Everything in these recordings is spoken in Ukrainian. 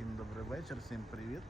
Всім добрий вечір, всім привіт.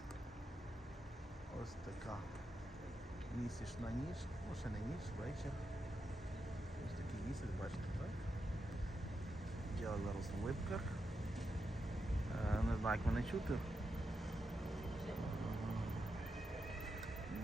Ось така місячна ніч, ну ще не ніч, вечір. Ось такий місяць, бачите, так? Я зараз в липках. Е, Не знаю, як мене чути.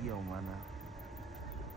Є у мене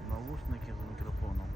навушники з мікрофоном.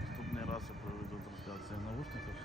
Наступний раз я проведу трансляцію в навушниках.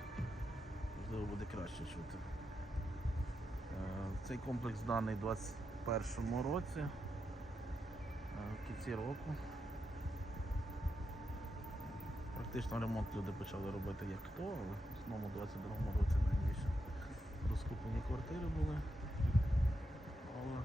Можливо буде краще чути. Цей комплекс даний у 2021 році, е, в кінці року. Практично ремонт люди почали робити як хто, але в основному у 2022 році найбільше розкуплені квартири були. Але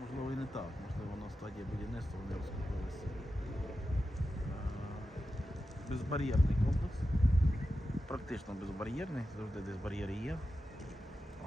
можливо і не так, можливо на стадії будівництва вони розкупилися. Е, Безбар'єрний комплекс. Практично безбар'єрний, завжди десь бар'єри є.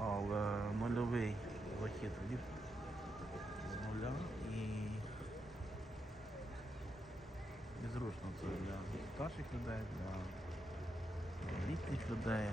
Але нульовий захід від з нуля і незручно це для старших людей, для літніх людей,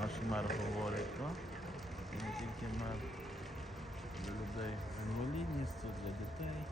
наш мер говорить, так? і не тільки мер, для людей з інвалідністю, для дітей,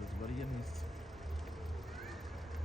безбар'єрність,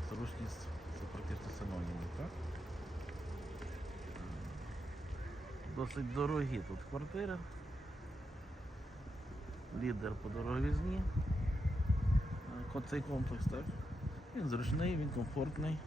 зручність це практично синоніми, так? Досить дорогі тут квартири. Лідер по дороговізні. Е, Цей комплекс, так? Він зручний, він комфортний,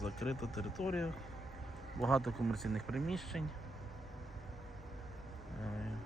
закрита територія, багато комерційних приміщень, е,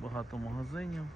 багато магазинів, е,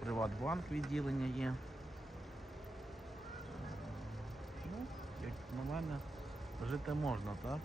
Приватбанк відділення є. Ну, як на мене, жити можна, так?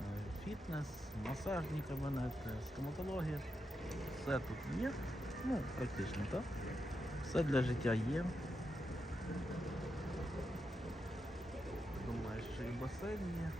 Е, Фітнес, масажні кабінети, стоматологія. Все тут є. Ну, практично, так? Все для життя є. Думаю, що і басейн є.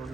100%.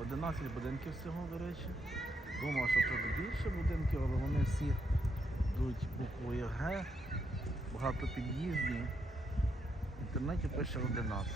11 будинків всього, до речі. Думав, що тут більше будинків, але вони всі йдуть буквою Г. Багато під'їздів. В інтернеті пише 11.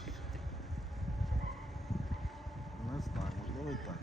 Не знаю, можливо і так.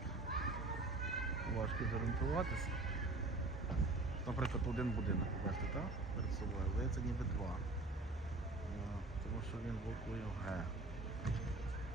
Важко зорієнтуватися. Наприклад, один будинок побачите, так? Перед собою. Здається, ніби два. Е, Тому що він буквою Г.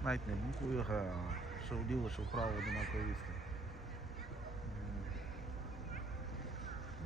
Навіть не буквою Г, а що вліво, що вправо одинаково вісти.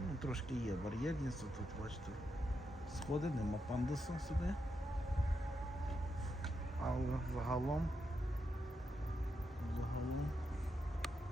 Ну, трошки є бар'єрність тут, бачите. Сходи, нема пандусу сюди. Але загалом загалом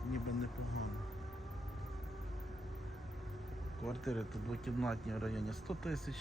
ніби непогано. Квартири тут двокімнатні в районі 100 тисяч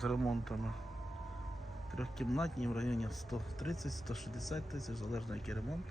з ремонтами. Трьохкімнатні в районі 130-160 тисяч, залежно який ремонт.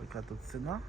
Така тут ціна.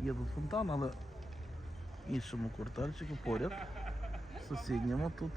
Є тут фонтан, але іншому квартальчику поряд. В сусідньому тут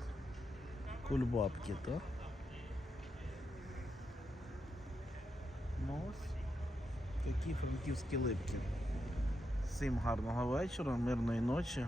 кульбабки, так? Ну ось такі франківські липки. Всім гарного вечора, мирної ночі. Е,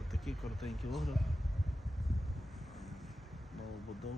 Отакий коротенький огляд. Новобудов.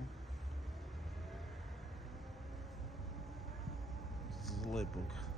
З липок.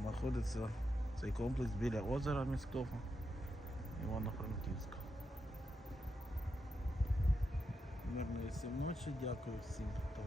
Знаходиться цей комплекс біля озера міського Івано-Франківська. Мирної всім ночі, дякую всім, хто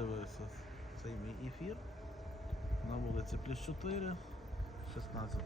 дивився цей мій ефір. На вулиці Плюс 4, 16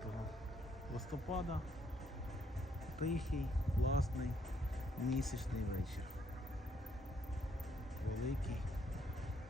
листопада. Тихий, класний, місячний вечір. Великий,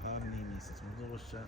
гарний місяць. Можливо, ще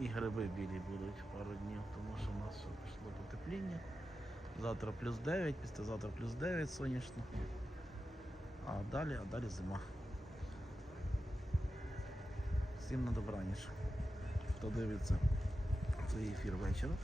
і гриби білі будуть пару днів, тому що у нас пішло потепління. Завтра плюс 9, післязавтра плюс 9 сонячно. А далі, а далі зима. Всім на добраніч. Хто дивиться цей ефір вечора.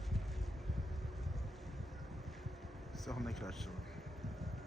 Всього найкращого.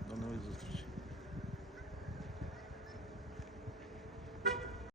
До нових зустрічей.